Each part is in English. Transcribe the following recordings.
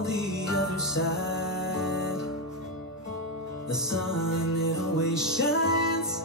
on the other side. The sun, it always shines.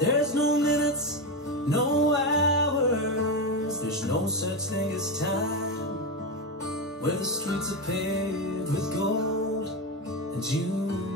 There's no minutes, no hours. There's no such thing as time. Where the streets are paved with gold. And you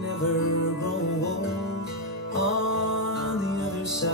never grow old on the other side.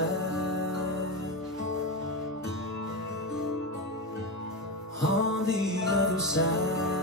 On the other side,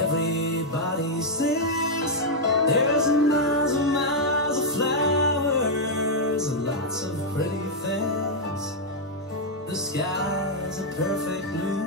everybody sings. There's miles and miles of flowers and lots of pretty things. The sky's a perfect blue,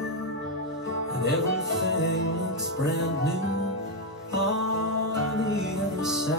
and everything looks brand new on the other side.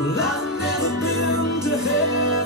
Well, I've never been to heaven.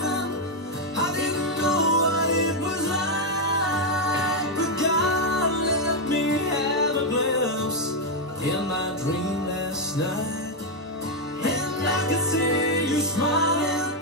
Could see you smiling.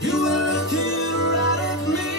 You were looking right at me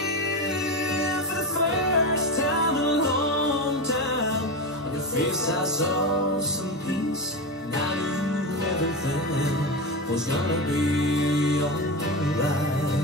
for the first time in a long time. On your face, I saw some peace, and I knew everything was gonna be alright.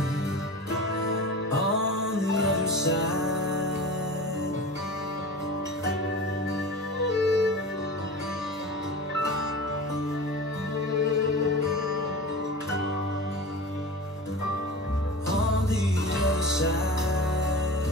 Side.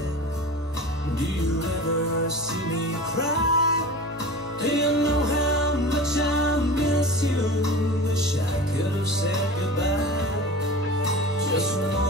Do you ever see me cry? Do you know how much I miss you? Wish I could have said goodbye. Just one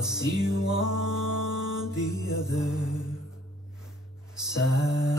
I'll see you on the other side.